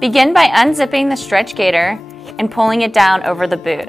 Begin by unzipping the stretch gaiter and pulling it down over the boot.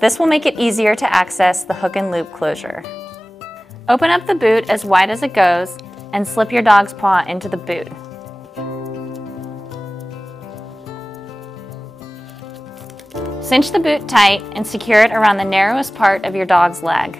This will make it easier to access the hook and loop closure. Open up the boot as wide as it goes and slip your dog's paw into the boot. Cinch the boot tight and secure it around the narrowest part of your dog's leg.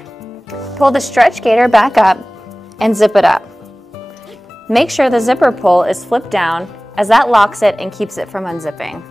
Pull the stretch gaiter back up and zip it up. Make sure the zipper pull is flipped down as that locks it and keeps it from unzipping.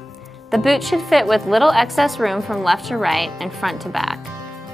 The boot should fit with little excess room from left to right and front to back.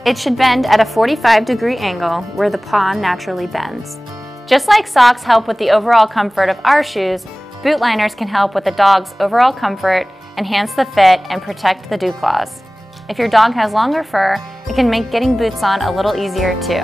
It should bend at a 45 degree angle where the paw naturally bends. Just like socks help with the overall comfort of our shoes, boot liners can help with the dog's overall comfort enhance the fit, and protect the dew claws. If your dog has longer fur, it can make getting boots on a little easier too.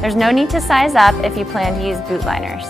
There's no need to size up if you plan to use boot liners.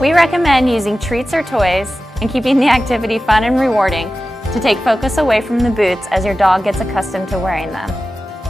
We recommend using treats or toys and keeping the activity fun and rewarding to take focus away from the boots as your dog gets accustomed to wearing them.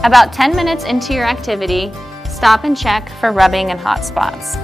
About 10 minutes into your activity, stop and check for rubbing and hot spots.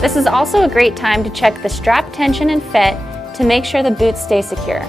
This is also a great time to check the strap tension and fit to make sure the boots stay secure.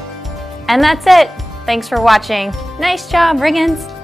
And that's it. Thanks for watching. Nice job, Riggins!